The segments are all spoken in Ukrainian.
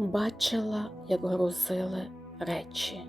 Бачила, як грузили речі.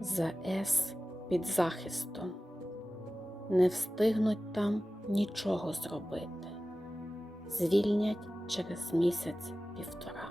ЗАЕС під захистом. Не встигнуть там нічого зробити. Звільнять через місяць-півтора.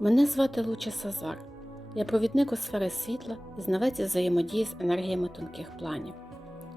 Мене звати Луча Сазар. Я провідник у сфери світла і знавець взаємодії з енергіями тонких планів.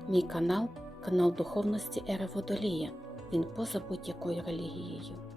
Мій канал канал духовності Ери Водолія. Він поза будь-якою релігією.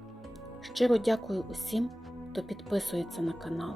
Щиро дякую усім, хто підписується на канал,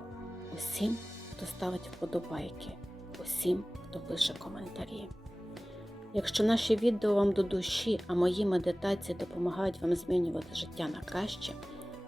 усім, хто ставить вподобайки, усім, хто пише коментарі. Якщо наші відео вам до душі, а мої медитації допомагають вам змінювати життя на краще,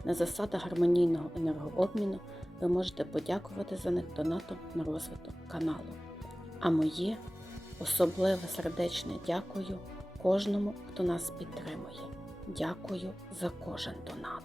на засадах гармонійного енергообміну, ви можете подякувати за них донатом на розвиток каналу. А моє особливе сердечне дякую кожному, хто нас підтримує. Дякую за кожен донат.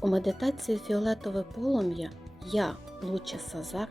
У медитації Фіолетове полум'я я, Луча Сазар,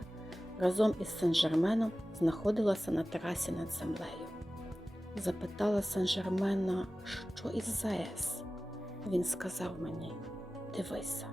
разом із Сен-Жерменом знаходилася на терасі над землею. Запитала Сен-Жермена, що із ЗАЕС. Він сказав мені Дивися,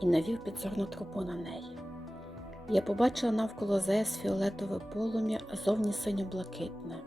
і навів підзорну трубу на неї. Я побачила навколо ЗАЕС фіолетове полум'я, зовні синьо-блакитне.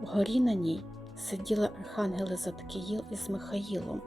Вгорі на ній сиділи архангели Заткіїл із Михаїлом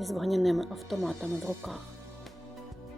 із вогняними автоматами в руках.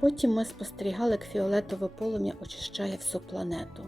Потім ми спостерігали, як фіолетове полум'я очищає всю планету.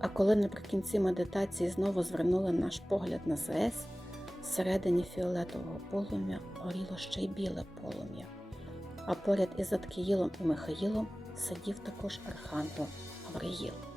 А коли наприкінці медитації знову звернули наш погляд на ЗАЕС, всередині фіолетового полум'я горіло ще й біле полум'я. А поряд із Заткіїлом і Михаїлом сидів також архангел Гавриїл.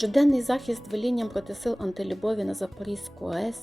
Щоденний захист велінням проти сил антилюбові на Запорізьку АЕС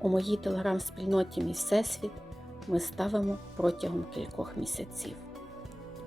у моїй телеграм-спільноті Мій Всесвіт ми ставимо протягом кількох місяців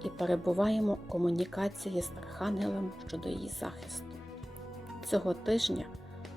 і перебуваємо у комунікації з архангелом щодо її захисту. Цього тижня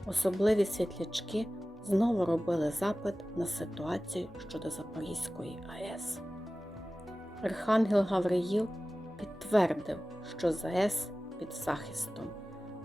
особливі світлячки знову робили запит на ситуацію щодо Запорізької АЕС. Архангел Гавриїл підтвердив, що ЗАЕС під захистом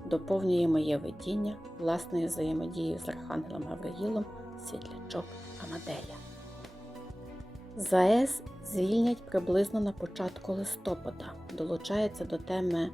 доповнює моє видіння власною взаємодією з Архангелом Гавриїлом світлячок Амадея. ЗАЕС звільнять приблизно на початку листопада. Долучається до теми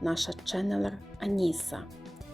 наша ченнелер Аніса,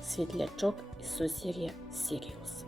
світлячок із сузір'я Сіріус.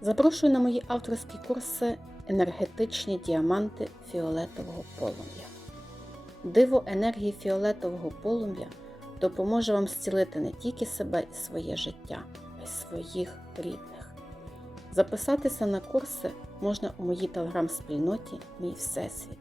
Запрошую на мої авторські курси енергетичні діаманти фіолетового полум'я. Диво енергії фіолетового полум'я допоможе вам зцілити не тільки себе і своє життя, а й своїх рідних. Записатися на курси можна у моїй телеграм-спільноті Мій Всесвіт.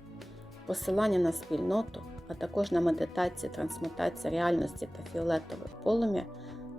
Посилання на спільноту, а також на медитацію, трансмутацію реальності та фіолетове полум'я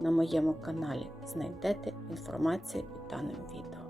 на моєму каналі знайдете інформацію під даним відео.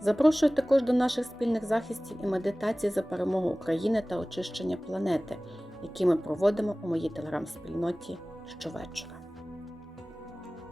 Запрошую також до наших спільних захистів і медитацій за перемогу України та очищення планети, які ми проводимо у моїй телеграм-спільноті щовечора.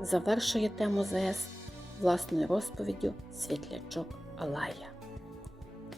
Завершує тему ЗС власною розповіддю Світлячок Алая.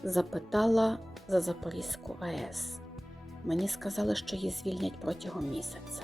Запитала за Запорізьку АЕС. Мені сказали, що її звільнять протягом місяця,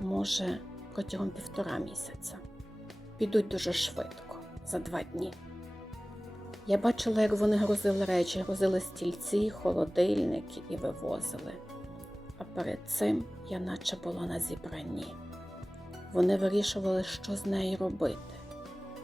може, протягом півтора місяця. Підуть дуже швидко, за два дні. Я бачила, як вони грузили речі, грузили стільці, холодильники і вивозили. А перед цим я наче була на зібранні. Вони вирішували, що з нею робити.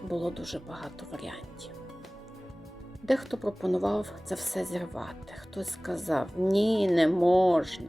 Було дуже багато варіантів. Дехто пропонував це все зірвати. Хтось сказав: ні, не можна,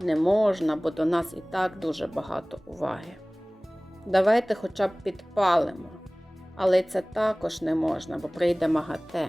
не можна, бо до нас і так дуже багато уваги. Давайте хоча б підпалимо. Але це також не можна, бо прийде МАГАТЕ.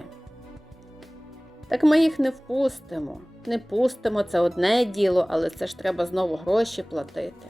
Так ми їх не впустимо. Не пустимо, це одне діло, але це ж треба знову гроші платити.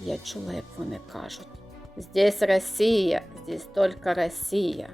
Я чула, як вони кажуть: здесь Росія, здесь тільки Росія.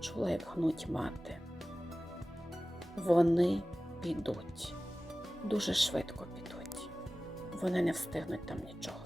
Чула, як гнуть мати. Вони підуть. Дуже швидко підуть. Вони не встигнуть там нічого.